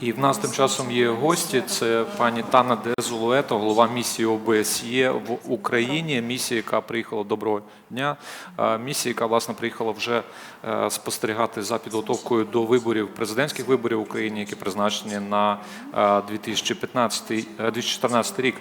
І в нас тим часом є гості. Це пані Тана Дезулуето, голова місії ОБСЄ в Україні. Місія, яка приїхала доброго дня. Е, Місія, яка власне приїхала вже е, спостерігати за підготовкою до виборів президентських виборів в Україні, які призначені на е, 2015 е, 2014 рік.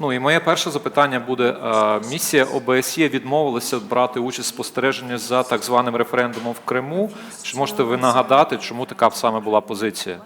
Ну і моє перше запитання буде: е, місія ОБСЄ відмовилася брати участь в спостереженні за так званим референдумом в Криму. Чи можете ви нагадати, чому така саме була позиція?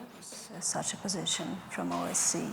such a position from OSCE.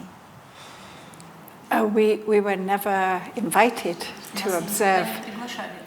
Uh, we, we were never invited to observe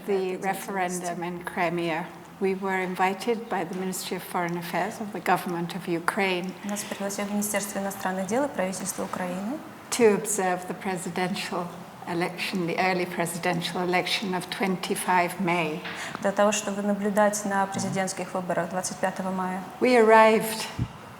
the referendum in Crimea. We were invited by the Ministry of Foreign Affairs of the government of Ukraine Нас пригласили в Министерство иностранных дел и правительство Украины to observe the presidential election, the early presidential election of 25 May. для того, чтобы наблюдать на президентских выборах 25 мая. We arrived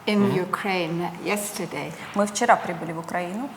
in Ukraine yesterday. Мы вчера прибыли в Украину.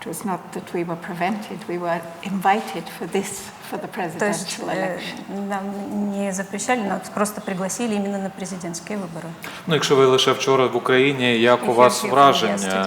It was not that we were prevented, we were invited for this, for the То есть presidential э, election. нам не запрещали, нас просто пригласили именно на президентские выборы. Ну, якщо ви лише вчора в Україні, як у вас враження?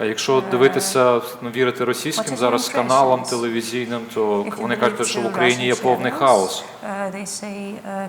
А Якщо дивитися, ну вірити російським зараз каналам телевізійним, то вони кажуть, що в to Україні є повний хаос. uh,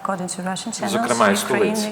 uh, Зокрема, і столиці.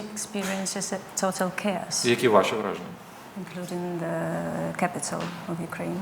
Які ваші враження? including the capital of Ukraine.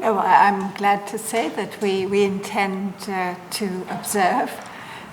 No, I- I'm glad to say that we, we intend uh, to observe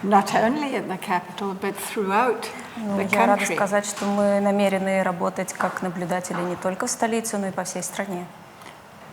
not only in the capital but throughout Ну, the я рада country. сказать, что мы намерены работать как наблюдатели не только в столице, но и по всей стране.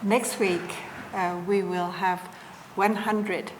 Next week uh, we will have 100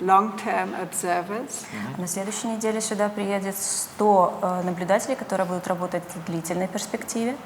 long-term observers На следующей неделе сюда приедет 100 э, наблюдателей, которые будут работать в длительной перспективе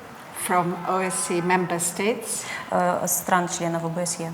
from OSCE member states э, стран-членов ОБСЕ,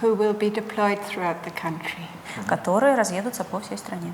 who will be deployed throughout the country. которые разъедутся по всей стране.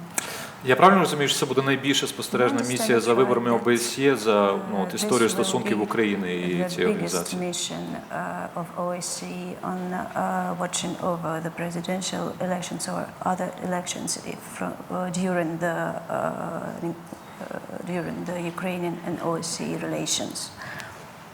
Я правильно розумію, що це буде найбільша спостережна Ну, місія за виборами так. ОБСЄ за ну, от Uh, історію this will стосунків be України і the цієї biggest організації. mission uh, of OSCE on uh, watching over the presidential elections or other elections if, from, uh, during the uh, in- uh, during the Ukrainian and OSCE relations.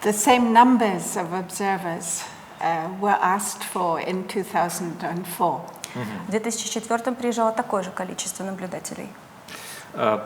The same numbers of observers uh, were asked for in 2004. В 2004 приезжало такое же количество наблюдателей. Е,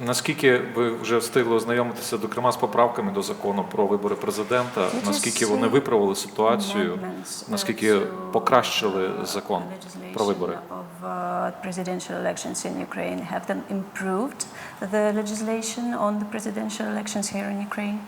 Наскільки ви вже встигли ознайомитися зокрема з поправками до закону про вибори президента? Наскільки вони виправили ситуацію? uh, Наскільки покращили uh, закон про вибори? of uh, presidential elections in Ukraine? Have them improved the legislation on the presidential elections here in Ukraine?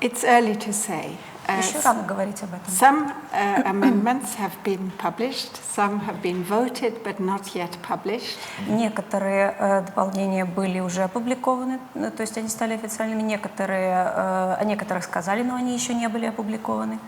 It's early to say. Uh, Еще рано говорить об этом. Some uh, amendments have been published, some have been voted but not yet published. Некоторые э, дополнения были уже опубликованы, ну, то есть они стали официальными. Некоторые, э, о некоторых сказали, но они еще не были опубликованы.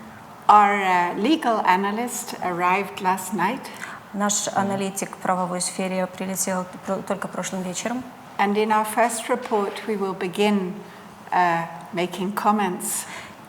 Our uh, legal analyst arrived last night, Наш аналитик в правовой сфере прилетел про- только прошлым вечером. and in our first report, we will begin uh, making comments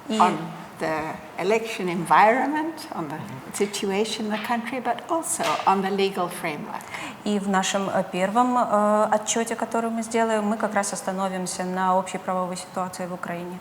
И- on the election environment, on the situation in the country, but also on the legal framework. И в нашем э, первом э, отчете, который мы сделаем, мы как раз остановимся на общей правовой ситуации в Украине.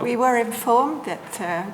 We were informed that uh,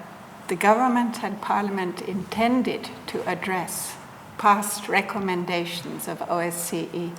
the government and parliament intended to address past recommendations of OSCE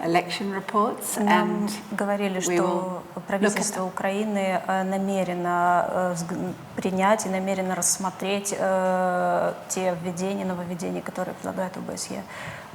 election reports Нам and говорили, we что will правительство look at Украины э, намерено э, взг- принять и намерено рассмотреть э, те введения, нововведения, которые предлагает ОБСЕ.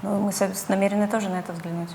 Ну, мы собственно, намерены тоже на это взглянуть.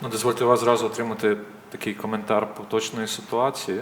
Ну, дозвольте вас зразу отримати такий коментар поточної ситуації.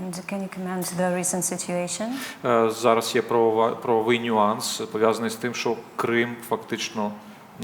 And can you comment the recent situation? Е, Зараз є правова- правовий нюанс пов'язаний з тим, що Крим фактично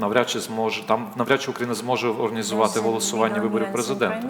навряд чи зможе там навряд чи Україна зможе організувати голосування виборів президента.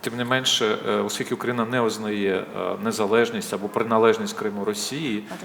Тим не менше, е, оскільки Україна не визнає е, незалежність або приналежність Криму Росії, uh,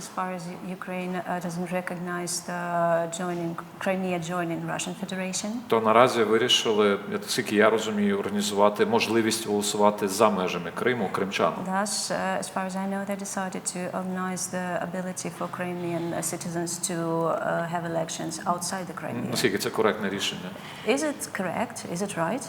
то наразі вирішили, наскільки я розумію, організувати можливість голосувати за межами Криму кримчанам. thus, uh, as far as I know, they decided to organize the ability for Crimean uh, citizens to uh, have elections outside the Crimea. Наскільки це коректне рішення? Is it correct? Is it right?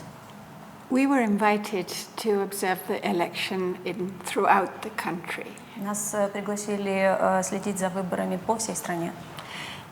We were invited to observe the election in, throughout the country. Нас э, пригласили э, следить за выборами по всей стране.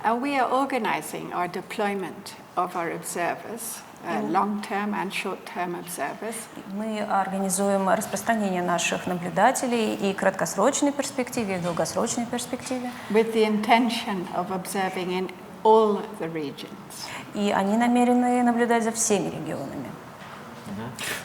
And we are organizing our deployment of our observers, uh, long-term and short-term observers, Мы организуем распространение наших наблюдателей и краткосрочной перспективе, и в долгосрочной перспективе. with the intention of observing in all the regions. И они намерены наблюдать за всеми регионами.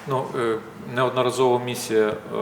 Ну, е, неодноразово місія е,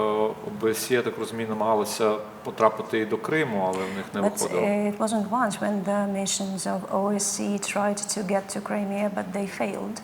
ОБСЄ, я так розумію, намагалася потрапити і до Криму, але в них не виходило. uh, it wasn't once when the missions of OSCE tried to get to Crimea, but they failed.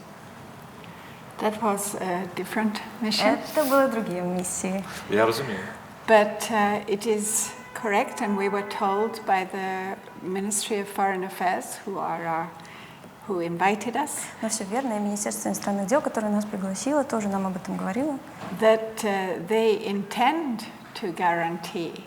That was a different mission. Это были другие миссии. Я розумію. But uh, it is correct, and we were told by the Ministry of Foreign Affairs, who are our, who invited us, Но все верно, и Министерство иностранных дел, которое нас пригласило, тоже нам об этом говорило, that uh, they intend to guarantee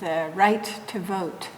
the right to vote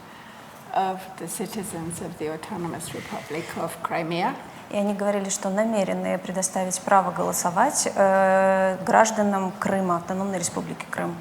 of the citizens of the Autonomous Republic of Crimea. И они говорили, что намерены предоставить право голосовать э, гражданам Крыма, Автономной Республики Крым.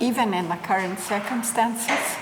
even in the current circumstances.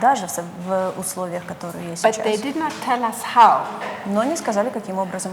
Даже в, со- в условиях, которые есть But they сейчас. did not tell us how. Но не сказали, каким образом.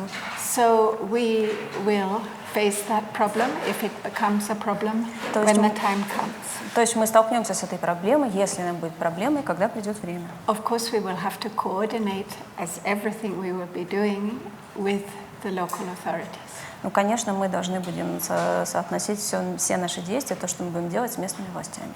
So we will face that problem if it becomes a problem То есть when the мы- time comes. То есть мы столкнемся с этой проблемой, если она будет проблемой, когда придет время. Of course, we will have to coordinate as everything we will be doing with the local authorities. Ну, конечно, мы должны будем со- соотносить все, все наши действия, то, что мы будем делать с местными властями.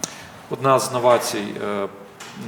Одна з новацій е,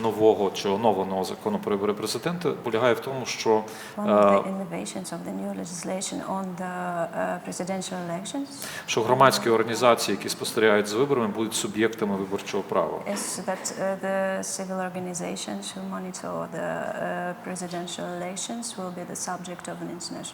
нового чи оновленого закону про вибори президента полягає в тому, що е, elections що громадські організації, які спостерігають за виборами, будуть суб'єктами виборчого права.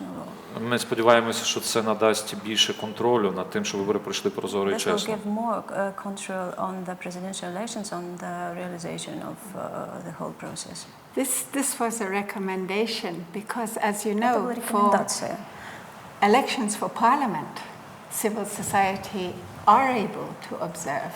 law. Ми сподіваємося, що це надасть більше контролю над тим, що вибори пройшли прозоро і чесно. give more uh, control on the presidential elections, on the realization of uh, the whole process. This, this was a recommendation because, as you Это know, была for рекомендация. elections for parliament, civil society are able to observe.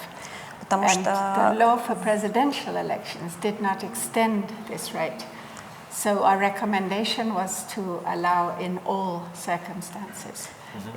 Потому and the что law for presidential elections did not extend this right. So our recommendation was to allow in all circumstances.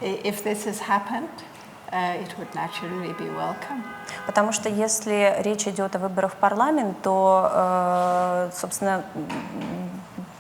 I- If this has happened, uh, it would naturally be welcome. Потому что если речь идет о выборах в парламент, то, э, собственно,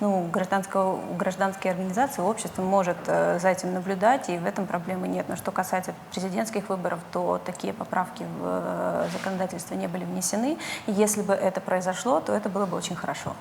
ну, гражданского, гражданские организации, общество может э, за этим наблюдать, и в этом проблемы нет. Но что касается президентских выборов, то такие поправки в э, законодательство не были внесены. И если бы это произошло, то это было бы очень хорошо.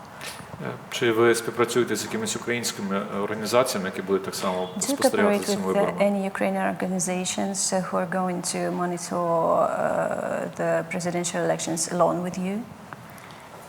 Е, Чи ви співпрацюєте з якимись українськими е, організаціями, які будуть так само Do you спостерігати cooperate за цими with uh, виборами? any Ukrainian organizations uh, who are going to monitor uh, the presidential elections along with you?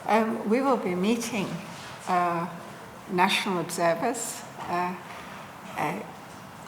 Um, we will be meeting uh, national observers uh, uh,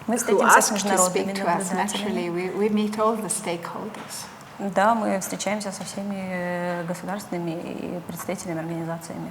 Мы who встретимся с ask to международными speak to us. наблюдателями. Naturally, we, we meet all the stakeholders. Да, мы встречаемся со всеми э, государственными и представителями организациями.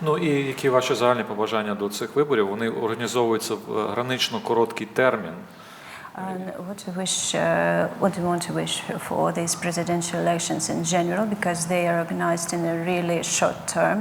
Ну і які ваші загальні побажання до цих виборів? Вони організовуються в е, гранично короткий термін. And what do you wish, uh, what do you want to wish for these presidential elections in general, because they are organized in a really short term?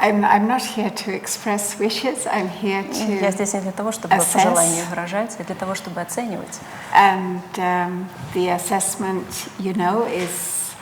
I'm, I'm not here to express wishes, I'm here Я to. здесь не для того, чтобы assess. пожелания выражать, а для того, чтобы оценивать. And um, the assessment, you know, is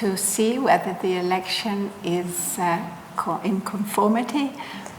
to see whether the election is uh, co- in conformity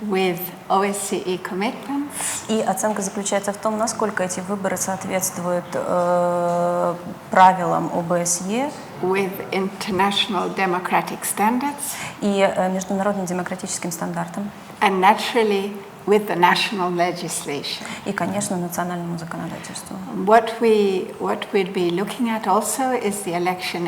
with OSCE commitments И оценка заключается в том, насколько эти выборы соответствуют э, правилам ОБСЕ with international democratic standards и э, международным демократическим стандартам. and naturally with the national legislation. и, конечно, национальному законодательству. What we what we'd be looking at also is the election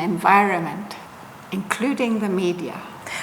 environment, including the media.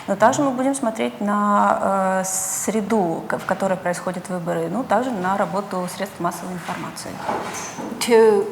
Но также мы будем смотреть на э, среду, к- в которой происходят выборы, ну, также на работу средств массовой информации. to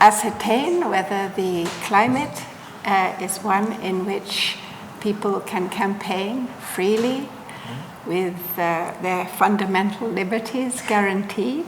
ascertain whether the climate uh, is one in which people can campaign freely with uh, their fundamental liberties guaranteed.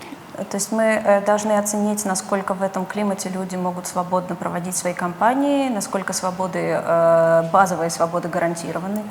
То есть мы э, должны оценить, насколько в этом климате люди могут свободно проводить свои кампании, насколько свободы, э, базовые свободы гарантированы.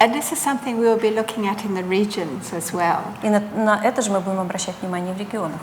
And this is something we will be looking at in the regions as well. И на, на это же мы будем обращать внимание в регионах.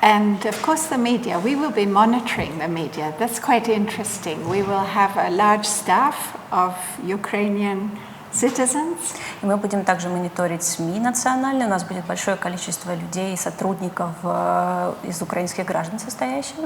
And of course, the media, we will be monitoring the media. That's quite interesting. We will have a large staff of Ukrainian citizens. И мы будем также мониторить СМИ национальные. У нас будет большое количество людей, сотрудников э, из украинских граждан состоящих.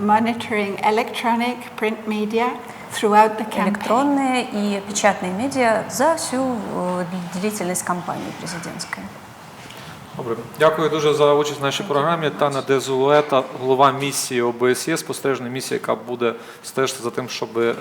monitoring electronic print media throughout the campaign. электронные и печатные медиа за всю э, длительность кампании президентской. Добре, дякую дуже за участь в нашій програмі. Тана Дезулуета, голова місії ОБСЄ, спостережна місія, яка буде стежити за тим, щоб е,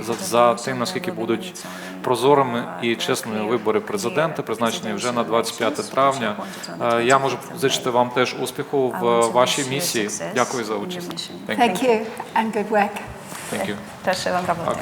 за, за тим, наскільки будуть прозорими і чесними вибори президента, призначені вже на 25 травня. Е, Я можу зичити вам теж успіху в вашій місії. Дякую за участь. Thank you. Thank you and good work. Thank you. Прошу вам. Так.